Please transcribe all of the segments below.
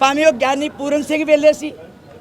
ਭਾਵੇਂ ਉਹ ਗਿਆਨੀ ਪੂਰਨ ਸਿੰਘ ਵੇਲੇ ਸੀ,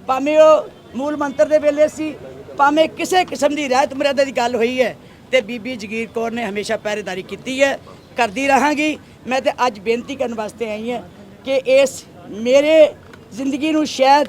ਭਾਵੇਂ ਉਹ ਮੂਲ ਮੰਤਰ ਦੇ ਵੇਲੇ ਸੀ, ਭਾਵੇਂ ਕਿਸੇ ਕਿਸਮ ਦੀ ਰਹਿਤ ਮਰਿਆਦਾ ਦੀ ਗੱਲ ਹੋਈ ਹੈ, ਤੇ ਬੀਬੀ ਜਗੀਰ ਕੌਰ ਨੇ ਹਮੇਸ਼ਾ ਪਹਿਰੇਦਾਰੀ ਕੀਤੀ ਹੈ, ਕਰਦੀ ਰਹਾਂਗੀ। ਮੈਂ ਤੇ ਅੱਜ ਬੇਨਤੀ ਕਰਨ ਵਾਸਤੇ ਆਈ ਹਾਂ ਕਿ ਇਸ ਮੇਰੇ ਜ਼ਿੰਦਗੀ ਨੂੰ ਸ਼ਾਇਦ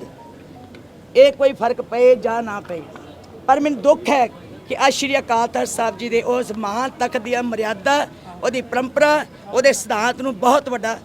ਇਹ ਕੋਈ ਫ਼ਰਕ ਪਏ ਜਾਂ ਨਾ ਪਏ। ਪਰ ਮੈਨੂੰ ਦੁੱਖ ਹੈ ਕਿ ਅੱਜ ਸ਼੍ਰੀ ਅਕਾਲ ਤਖਤ ਸਾਹਿਬ ਜੀ ਦੇ ਉਸ ਮਹਾਨ ਤਖਤ ਦੀ ਮਰਿਆਦਾ, ਉਹਦੀ ਪਰੰਪਰਾ, ਉਹਦੇ ਸਿਧਾਂਤ ਨੂੰ ਬਹੁਤ ਵੱਡਾ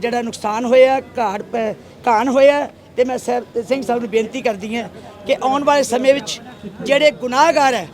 ਜਿਹੜਾ ਨੁਕਸਾਨ ਹੋਇਆ, ਘਾੜ ਪੈ, ਘਾਣ ਹੋਇਆ, ਤੇ ਮੈਂ ਸਾਹਿਬ ਸਿੰਘ ਸਾਹਿਬ ਨੂੰ ਬੇਨਤੀ ਕਰਦੀ ਹਾਂ ਕਿ ਆਉਣ ਵਾਲੇ ਸਮੇਂ ਵਿੱਚ ਜਿਹੜੇ ਗੁਨਾਹਗਾਰ ਹੈ,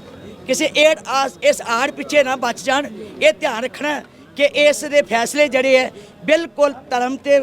ਕਿਸੇ ਏਡ ਆਸ, ਇਸ ਆੜ ਪਿੱਛੇ ਨਾ ਬਚ ਜਾਣ, ਇਹ ਧਿਆਨ ਰੱਖਣਾ ਕਿ ਇਸ ਦੇ ਫੈਸਲੇ ਜਿਹੜੇ ਹੈ ਬਿਲਕੁਲ ਧਰਮ ਤੇ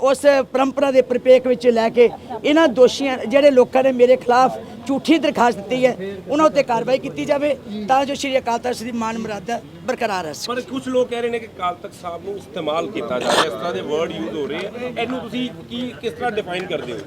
ਉਸ ਪਰੰਪਰਾ ਦੇ ਪ੍ਰਪੇਖ ਵਿੱਚ ਲੈ ਕੇ ਇਹਨਾਂ ਦੋਸ਼ੀਆਂ ਜਿਹੜੇ ਲੋਕਾਂ ਨੇ ਮੇਰੇ ਖਿਲਾਫ ਝੂਠੀ ਦਰਖਾਸਤ ਦਿੱਤੀ ਹੈ ਉਹਨਾਂ ਉੱਤੇ ਕਾਰਵਾਈ ਕੀਤੀ ਜਾਵੇ ਤਾਂ ਜੋ ਸ਼੍ਰੀ ਅਕਾਲ ਤਖਤ ਦੀ ਮਾਨ ਮਰਿਆਦਾ ਬਰਕਰਾਰ ਰਹਿ ਸਕੇ। ਪਰ ਕੁਝ ਲੋਕ ਕਹਿ ਰਹੇ ਨੇ ਕਿ ਕਾਲ ਤਖਤ ਸਾਹਿਬ ਨੂੰ ਇਸਤੇਮਾਲ ਕੀਤਾ ਜਾ ਰਿਹਾ ਇਸ ਤਰ੍ਹਾਂ ਦੇ ਵਰਡ ਯੂਜ਼ ਹੋ ਰਹੇ ਆ। ਇਹਨੂੰ ਤੁਸੀਂ ਕੀ ਕਿਸ ਤਰ੍ਹਾਂ ਡਿਫਾਈਨ ਕਰਦੇ ਹੋ?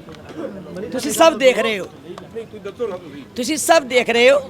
ਤੁਸੀਂ ਸਭ ਦੇਖ ਰਹੇ ਹੋ। ਤੁਸੀਂ ਸਭ ਦੇਖ ਰਹੇ ਹੋ।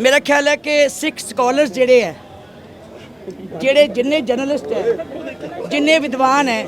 ਮੇਰਾ ਖਿਆਲ ਹੈ ਕਿ ਸਿੱਖ ਸਕਾਲਰਸ ਜਿਹੜੇ ਹੈ ਜਿਹੜੇ ਜਿੰਨੇ ਜਰਨਲਿਸਟ ਹੈ ਜਿੰਨੇ ਵਿਦਵਾਨ ਹੈ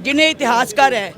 ਜਿੰਨੇ ਇਤਿਹਾਸਕਾਰ ਹੈ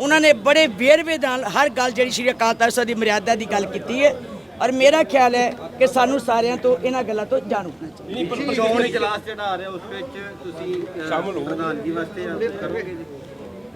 ਉਹਨਾਂ ਨੇ ਬੜੇ ਵੇਰਵੇ ਨਾਲ ਹਰ ਗੱਲ ਜਿਹੜੀ ਸ਼੍ਰੀ ਅਕਾਲ ਤਖਤ ਸਾਹਿਬ ਦੀ ਮਰਿਆਦਾ ਦੀ ਗੱਲ ਕੀਤੀ ਹੈ ਔਰ ਮੇਰਾ ਖਿਆਲ ਹੈ ਕਿ ਸਾਨੂੰ ਸਾਰਿਆਂ ਤੋਂ ਇਹਨਾਂ ਗੱਲਾਂ ਤੋਂ ਜਾਣੂ ਹੋਣਾ ਚਾਹੀਦਾ। ਸ਼੍ਰੋਮਣੀ ਕਲਾਸ ਜਿਹੜਾ ਆ ਰਿਹਾ ਉਸ ਵਿੱਚ ਤੁਸੀਂ ਅਹ, ਸ਼ਾਮਲ ਹੋ। ਪ੍ਰਧਾਨਗੀ ਵਾਸਤੇ ਕਰੋਗੇ ਜੀ?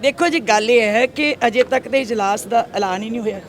ਦੇਖੋ ਜੀ ਗੱਲ ਇਹ ਹੈ ਕਿ ਅਜੇ ਤੱਕ ਤੇ ਇਜਲਾਸ ਦਾ ਐਲਾਨ ਹੀ ਨਹੀਂ ਹੋਇਆ।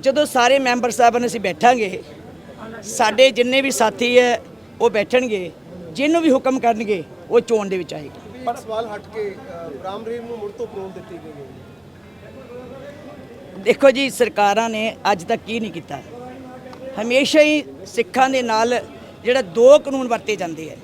ਜਦੋਂ ਸਾਰੇ ਮੈਂਬਰ ਸਾਹਿਬਾਨ ਅਸੀਂ ਬੈਠਾਂਗੇ ਸਾਡੇ ਜਿੰਨੇ ਵੀ ਸਾਥੀ ਹੈ ਉਹ ਬੈਠਣਗੇ। ਜਿਹਨੂੰ ਵੀ ਹੁਕਮ ਕਰਨਗੇ ਉਹ ਚੋਣ ਦੇ ਵਿੱਚ ਆਏਗਾ। ਪਰ ਸਵਾਲ ਹਟ ਕੇ ਰਾਮ ਰਹੀਮ ਨੂੰ ਮੁੜ ਤੋਂ ਪ੍ਰੋਲ ਦਿੱਤੀ ਗਈ ਹੈ। ਦੇਖੋ ਜੀ ਸਰਕਾਰਾਂ ਨੇ ਅੱਜ ਤੱਕ ਕੀ ਨਹੀਂ ਕੀਤਾ। ਹਮੇਸ਼ਾ ਹੀ ਸਿੱਖਾਂ ਦੇ ਨਾਲ ਜਿਹੜਾ ਦੋ ਕਾਨੂੰਨ ਵਰਤੇ ਜਾਂਦੇ ਹੈ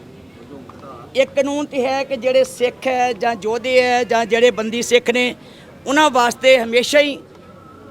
ਇੱਕ ਕਾਨੂੰਨ ਤੇ ਹੈ ਕਿ ਜਿਹੜੇ ਸਿੱਖ ਹੈ ਜਾਂ ਯੋਧੇ ਹੈ ਜਾਂ ਜਿਹੜੇ ਬੰਦੀ ਸਿੱਖ ਨੇ ਉਹਨਾਂ ਵਾਸਤੇ ਹਮੇਸ਼ਾ ਹੀ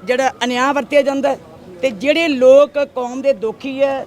ਜਿਹੜਾ ਅਨਿਆਂ ਵਰਤਿਆ ਜਾਂਦਾ। ਤੇ ਜਿਹੜੇ ਲੋਕ ਕੌਮ ਦੇ ਦੋਖੀ ਹੈ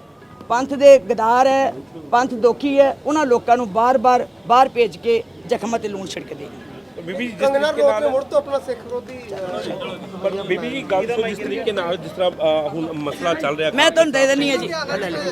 ਪੰਥ ਦੇ ਗਦਾਰ ਹੈ ਪੰਥ ਦੋਖੀ ਹੈ ਉਹਨਾਂ ਲੋਕਾਂ ਨੂੰ ਬਾਰ-ਬਾਰ ਬਾਹਰ ਭੇਜ ਕੇ ਜ਼ਖਮਾਂ ਤੇ ਲੂਣ ਛਿੜਕਦੇ ਨੇ। ਬੀਬੀ ਜੀ ਜਿਸ ਤਰੀਕੇ ਨਾਲ ਮੁੜ ਤੋਂ ਆਪਣਾ ਸਿੱਖ ਵਿਰੋਧੀ ਅਹ, ਪਰ ਬੀਬੀ ਜੀ ਗੱਲ ਤੋਂ ਜਿਸ ਤਰੀਕੇ ਨਾਲ ਜਿਸ ਤਰ੍ਹਾਂ ਹੁਣ ਮਸਲਾ ਚੱਲ ਰਿਹਾ ਮੈਂ ਤੁਹਾਨੂੰ ਦੇ ਦਿੰਨੀ ਆ ਜੀ।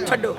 ਛੱਡੋ।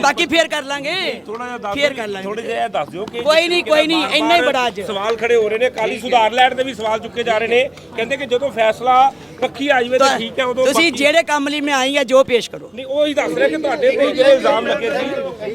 ਬਾਕੀ ਫੇਰ ਕਰ ਲਾਂਗੇ। ਥੋੜਾ ਜਿਹਾ ਦੱਸ ਫੇਰ ਕਰ ਲਾਂਗੇ। ਥੋੜੇ ਜਿਹਾ ਇਹ ਦੱਸ ਦਿਓ ਕਿ ਕੋਈ ਨਹੀਂ, ਕੋਈ ਨਹੀਂ, ਇੰਨਾ ਹੀ ਬੜਾ ਅੱਜ। ਸਵਾਲ ਖੜੇ ਹੋ ਰਹੇ ਨੇ ਕਾਲੀ ਸੁਧਾਰ ਲੈਣ ਦੇ ਵੀ ਸਵਾਲ ਚੁੱਕੇ ਜਾ ਰਹੇ ਨੇ। ਕਹਿੰਦੇ ਕਿ ਜਦੋਂ ਫੈਸਲਾ ਪੱਖੀ ਆ ਜਾਵੇ ਤਾਂ ਠੀਕ ਹੈ ਉਦੋਂ ਤੁਸੀਂ ਜਿਹੜੇ ਕੰਮ ਲਈ ਮੈਂ ਆਈ ਆ ਜੋ ਪੇਸ਼ ਕਰੋ। ਨਹੀਂ ਉਹ ਹੀ ਦੱਸ ਰਿਹਾ ਕਿ ਤੁਹਾਡੇ ਕੋਲ ਜਿਹੜੇ ਇਲਜ਼ਾਮ ਲੱਗੇ ਸੀ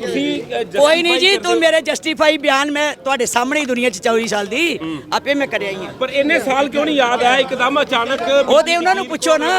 ਤੁਸੀਂ ਕੋਈ ਨਹੀਂ ਜੀ ਤੂੰ ਹੋ। ਮੇਰੇ ਜਸਟੀਫਾਈ ਬਿਆਨ ਮੈਂ ਤੁਹਾਡੇ ਸਾਹਮਣੇ ਹੀ ਦੁਨੀਆ 'ਚ 24 ਸਾਲ ਦੀ ਆਪੇ ਮੈਂ ਕਰਿਆ ਹੀ ਆ। ਪਰ ਇੰਨੇ ਸਾਲ ਕਿਉਂ ਨਹੀਂ ਯਾਦ ਆਇਆ? ਇੱਕਦਮ ਅਚਾਨਕ ਉਹ ਤੇ ਉਹਨਾਂ ਨੂੰ ਪੁੱਛੋ ਨਾ।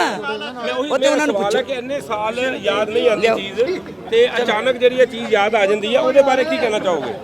ਉਹੀ ਤੇ ਉਹਨਾਂ ਨੂੰ ਹੈ ਪੁੱਛੋ। ਕਿ ਇੰਨੇ ਸਾਲ ਯਾਦ ਨਹੀਂ ਆਉਂਦੀ। ਚੀਜ਼ ਤੇ ਅਚਾਨਕ ਜਿਹੜੀ ਇਹ ਚੀਜ਼ ਯਾਦ ਆ ਜਾਂਦੀ ਹੈ ਉਹਦੇ ਬਾਰੇ ਕੀ ਕਹਿਣਾ ਚਾਹੋਗੇ?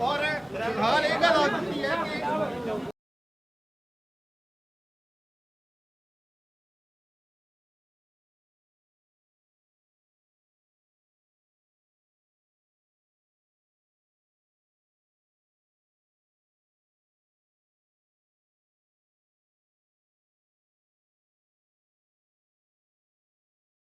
ਔਰ ਫਿਲਹਾਲ ਇਹ ਗੱਲ ਆ